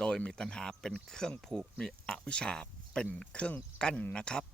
โดยมีตัณหาเป็นเครื่องผูกมีอวิชชาเป็นเครื่องกั้นนะครับ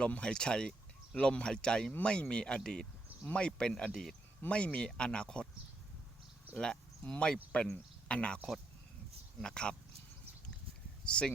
ลมหายใจลมหายใจไม่มีอดีต ไม่เป็นอดีต ไม่มีอนาคต และไม่เป็นอนาคตนะครับ ซึ่ง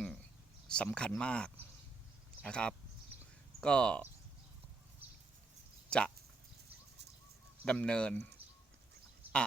สำคัญมากนะครับ ก็จะดำเนินอะ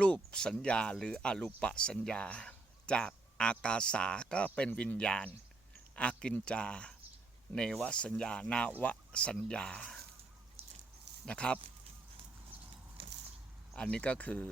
รูปสัญญาหรืออรูปสัญญา จากอากาสาก็เป็นวิญญาณ อากินจา เนวสัญญา นาวสัญญา นะครับ อันนี้ก็คือ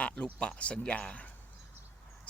อรูปะสัญญา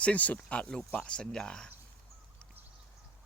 สิ้นสุดอรูปะสัญญา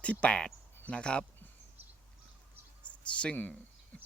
ที่ 8 นะครับ ซึ่ง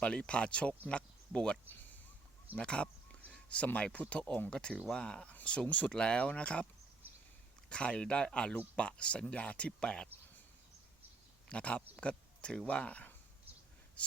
ปริพาชกนักบวชนะครับ สมัยพุทธองค์ก็ถือว่าสูงสุดแล้วนะครับ ใครได้อารูปะสัญญาที่ 8 นะครับ ก็ถือว่า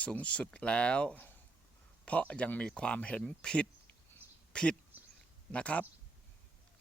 สูงสุดแล้ว เพราะยังมีความเห็นผิดผิดนะครับ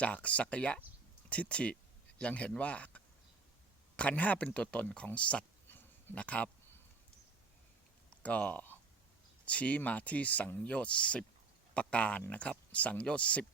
จากสักยะทิฏฐิยังเห็นว่าขันห้าเป็นตัวตนของสัตว์นะครับ ก็ชี้มาที่สังโยชน์สิบประการนะครับ สังโยชน์สิบ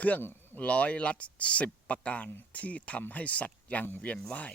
เครื่องร้อยลัดสิบประการที่ทำให้สัตว์ยังเวียนว่าย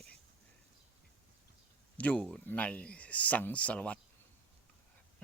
อยู่ในสังสารวัตร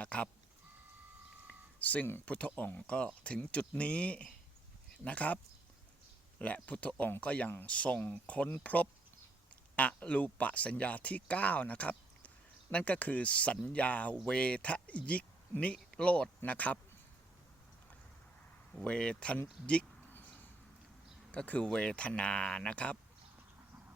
นะครับ ซึ่งพุทธองค์ก็ถึงจุดนี้นะครับ และพุทธองค์ก็ยังทรงค้นพบอรูปสัญญาที่ 9 นะครับ นั่นก็คือสัญญาเวทยิกนิโรธนะครับ เวทยิก ก็คือเวทนานะครับ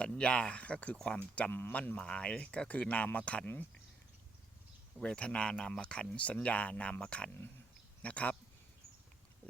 สัญญาก็คือความจำมั่นหมายก็คือนามขัน เวทนานามขัน สัญญานามขันนะครับ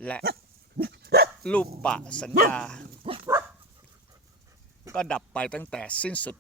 และรูปปะสัญญา ก็ดับไปตั้งแต่สิ้นสุด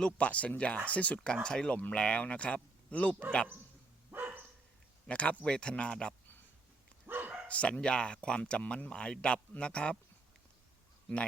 รูปปะสัญญาสิ้นสุดการใช้ลมแล้วนะครับ รูปดับนะครับ เวทนาดับ สัญญาความจำมั่นหมายดับนะครับ ใน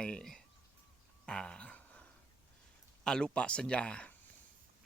อารูปะสัญญา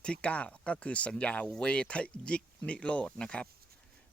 ที่ 9 ก็คือสัญญาเวทยิกนิโรธนะครับ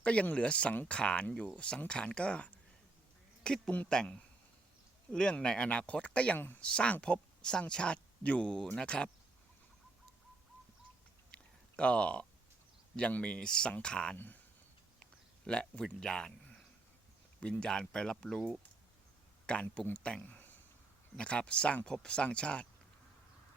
ก็ยังเหลือสังขารอยู่สังขารก็คิดปรุงแต่งเรื่องในอนาคตก็ยังสร้างภพสร้างชาติอยู่นะครับ ก็ยังมีสังขารและวิญญาณ วิญญาณไปรับรู้การปรุงแต่งนะครับ สร้างภพสร้างชาติ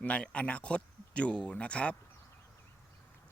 ในอนาคตอยู่นะครับ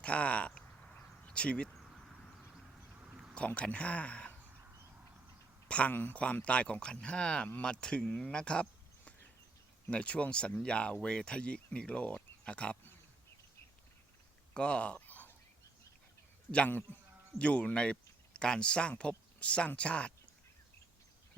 ถ้าชีวิตของขันห้าพังความตายของขันห้ามาถึงนะครับ ในช่วงสัญญาเวทยิกนิโรธนะครับ ก็ยังอยู่ในการสร้างภพสร้างชาติ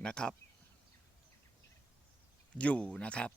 นะครับ อยู่นะครับ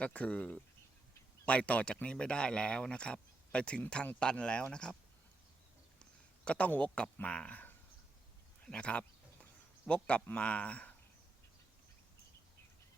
ก็คือไปต่อจากนี้ไม่ได้แล้วนะครับ ไปถึงทางตันแล้วนะครับ ก็ต้องวกกลับมานะครับ วกกลับมา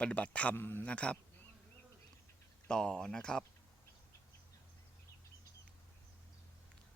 ปฏิบัติธรรมนะครับ ต่อนะครับ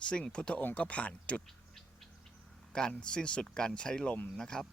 ซึ่งพุทธองค์ก็ผ่านจุด การสิ้นสุดการใช้ลมนะครับ